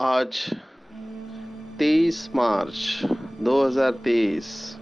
आज 23 मार्च 2023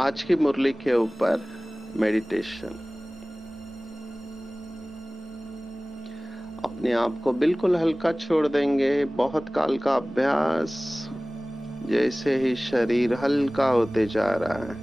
आज की मुरली के ऊपर मेडिटेशन अपने आप को बिल्कुल हल्का छोड़ देंगे, बहुत काल का अभ्यास, जैसे ही शरीर हल्का होते जा रहा है।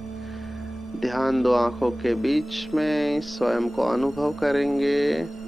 ध्यान दो आँखों के बीच में, स्वयं को अनुभव करेंगे।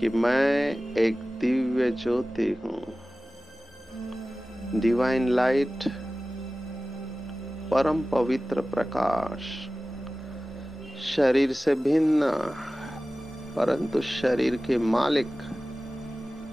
कि मैं एक दिव्य ज्योति हूँ। डिवाइन लाइट परम पवित्र प्रकाश। शरीर से भिन्न, परंतु शरीर के मालिक,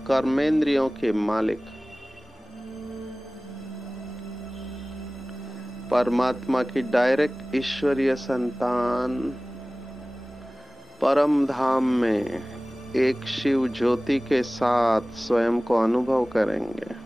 कर्मेंद्रियों के मालिक। परमात्मा की डायरेक्ट ईश्वरीय संतान, परम धाम में। एक शिव ज्योति के साथ स्वयं को अनुभव करेंगे।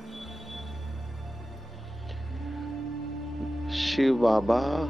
शिव बाबा,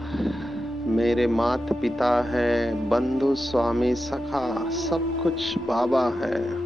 मेरे मात पिता है, बंधु, स्वामी, सखा, सब कुछ बाबा है।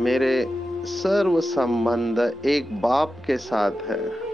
मेरे सर्व संबंध एक बाप के साथ है।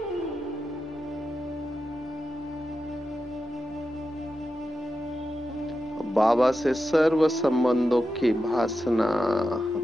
बाबा से सर्व संबंधों की भाषना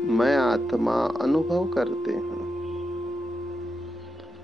मैं आत्मा अनुभव करते हूँ।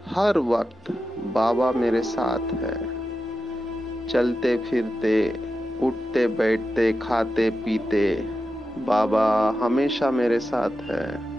हर वक्त बाबा मेरे साथ है। चलते फिरते, उठते बैठते, खाते पीते, बाबा हमेशा मेरे साथ है।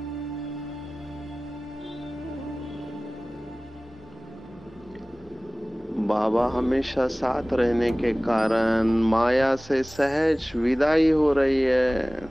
बाबा हमेशा साथ रहने के कारण माया से सहज विदाई हो रही है।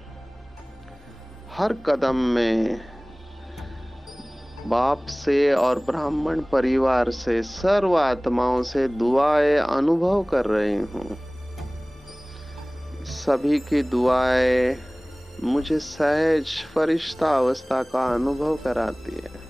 हर कदम में बाप से और ब्राह्मण परिवार से सर्व आत्माओं से दुआएँ अनुभव कर रही हूँ। सभी की दुआएँ मुझे सहज फरिश्ता अवस्था का अनुभव कराती है।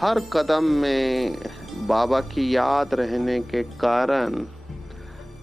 हर कदम में बाबा की याद रहने के कारण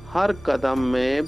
हर कदम में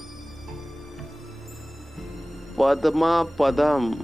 पदमा पदम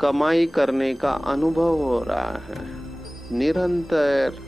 कमाई करने का अनुभव हो रहा है। निरंतर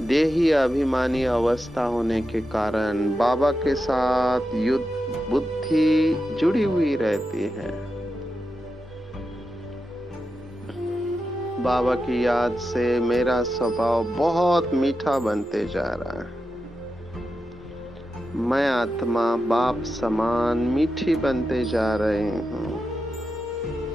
देही अभिमानी अवस्था होने के कारण बाबा के साथ युद्ध, बुद्धि जुड़ी हुई रहती है। बाबा की याद से मेरा स्वभाव बहुत मीठा बनते जा रहा है। मैं आत्मा, बाप समान मीठी बनते जा रहे हूँ।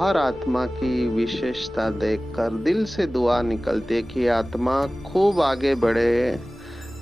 हर आत्मा की विशेषता देखकर दिल से दुआ निकलती है कि आत्मा खूब आगे बढ़े,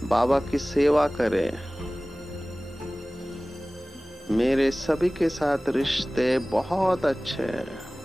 बाबा की सेवा करे। मेरे सभी के साथ रिश्ते बहुत अच्छे हैं।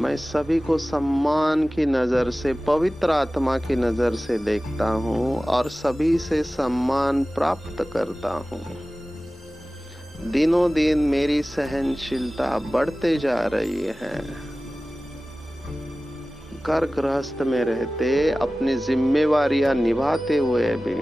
मैं सभी को सम्मान की नज़र से, पवित्र आत्मा की नज़र से देखता हूँ और सभी से सम्मान प्राप्त करता हूँ। दिनों दिन मेरी सहनशीलता बढ़ते जा रही है। घर गृहस्थ में रहते, अपनी जिम्मेवारियाँ निभाते हुए भी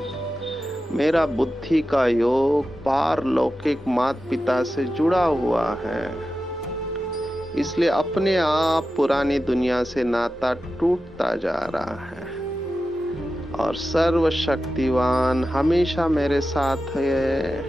मेरा बुद्धि का योग पारलौकिक मात पिता से जुड़ा हुआ है। इसलिए अपने आप पुरानी दुनिया से नाता टूटता जा रहा है। और सर्वशक्तिवान हमेशा मेरे साथ है।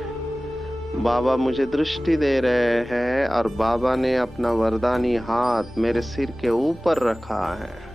बाबा मुझे दृष्टि दे रहे हैं और बाबा ने अपना वरदानी हाथ मेरे सिर के ऊपर रखा है।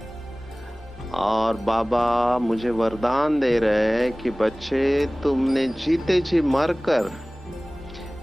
और बाबा मुझे वरदान दे रहे हैं कि बच्चे, तुमने जीते जी मरकर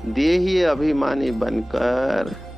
देही अभिमानी बनकर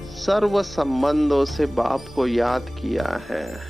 सर्व संबंधों से बाप को याद किया है।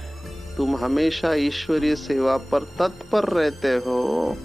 तुम हमेशा ईश्वरीय सेवा पर तत्पर रहते हो।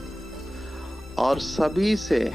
और सभी से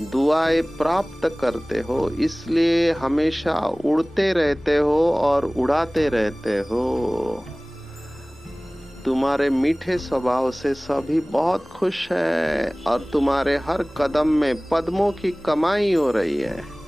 दुआएँ प्राप्त करते हो। इसलिए हमेशा उड़ते रहते हो और उड़ाते रहते हो। तुम्हारे मीठे स्वभाव से सभी बहुत खुश है और तुम्हारे हर कदम में पद्मों की कमाई हो रही है।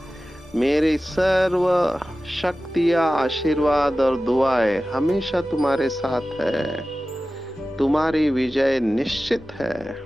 मेरी सर्व शक्तियाँ, आशीर्वाद और दुआएँ हमेशा तुम्हारे साथ है। तुम्हारी विजय निश्चित है।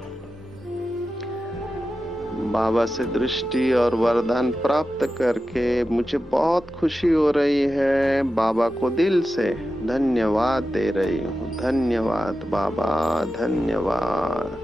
बाबा से दृष्टि और वरदान प्राप्त करके मुझे बहुत खुशी हो रही है। बाबा को दिल से धन्यवाद दे रही हूँ। धन्यवाद बाबा, धन्यवाद।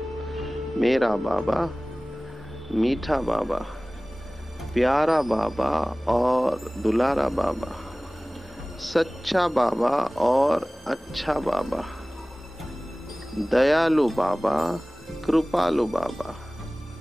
मेरा बाबा, मीठा बाबा। प्यारा बाबा और दुलारा बाबा, सच्चा बाबा और अच्छा बाबा, दयालु बाबा, कृपालु बाबा,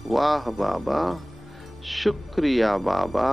वाह बाबा, शुक्रिया बाबा,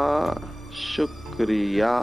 शुक्रिया।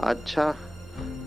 अच्छा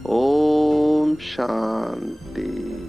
ओम शांति।